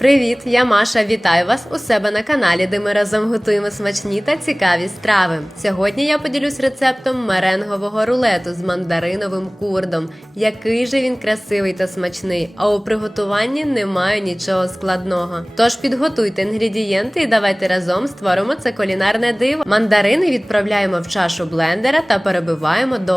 Привіт, я Маша. Вітаю вас у себе на каналі, де ми разом готуємо смачні та цікаві страви. Сьогодні я поділюсь рецептом меренгового рулету з мандариновим курдом. Який же він красивий та смачний, а у приготуванні немає нічого складного. Тож підготуйте інгредієнти і давайте разом створимо це кулінарне диво. Мандарини відправляємо в чашу блендера та перебиваємо до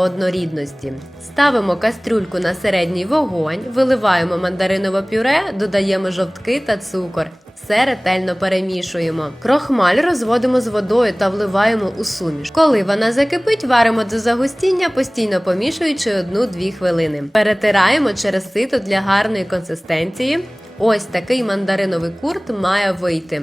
однорідності. Ставимо кастрюльку на середній вогонь, виливаємо мандаринове пюре, додаємо жовтки та цукор. Все ретельно перемішуємо. Крохмаль розводимо з водою та вливаємо у суміш. Коли вона закипить, варимо до загустіння, постійно помішуючи 1-2 хвилини. Перетираємо через сито для гарної консистенції. Ось такий мандариновий курт має вийти.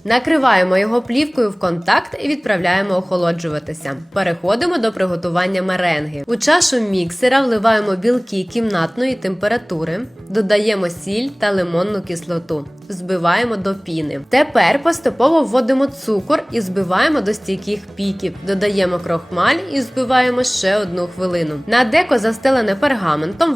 Накриваємо його плівкою в контакт і відправляємо охолоджуватися. Переходимо до приготування меренги. У чашу міксера вливаємо білки кімнатної температури, додаємо сіль та лимонну кислоту. Збиваємо до піни. Тепер поступово вводимо цукор і збиваємо до стійких піків. Додаємо крохмаль і збиваємо ще одну хвилину. На деко застелене пергаментом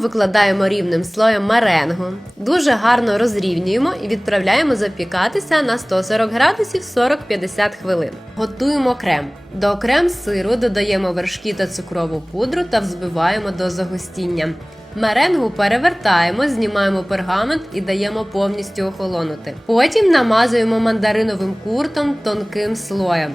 викладаємо рівним слоєм меренгу. Дуже гарно розрівнюємо і відправляємо запікатися на 140 градусів 40-50 хвилин. Готуємо крем. До крем сиру додаємо вершки та цукрову пудру та взбиваємо до загустіння. Меренгу перевертаємо, знімаємо пергамент і даємо повністю охолонути. Потім намазуємо мандариновим куртом тонким слоєм.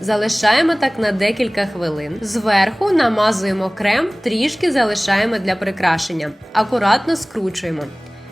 Залишаємо так на декілька хвилин. Зверху намазуємо крем, трішки залишаємо для прикрашення. Акуратно скручуємо.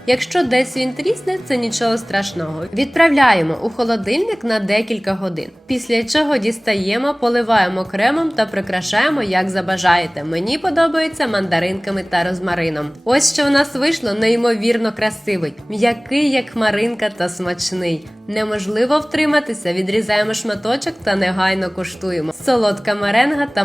Якщо десь він трісне, це нічого страшного. Відправляємо у холодильник на декілька годин. Після чого дістаємо, поливаємо кремом та прикрашаємо, як забажаєте. Мені подобається мандаринками та розмарином. Ось що у нас вийшло неймовірно красивий, м'який, як хмаринка та смачний. Неможливо втриматися, відрізаємо шматочок та негайно куштуємо. Солодка меренга та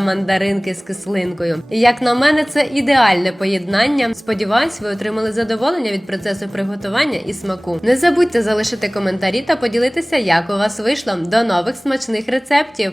мандаринки з кислинкою. Як на мене, це ідеальне поєднання. Сподіваюсь, ви отримали задоволення від процесу приготування і смаку. Не забудьте залишити коментарі та поділитися, як у вас вийшло. До нових смачних рецептів!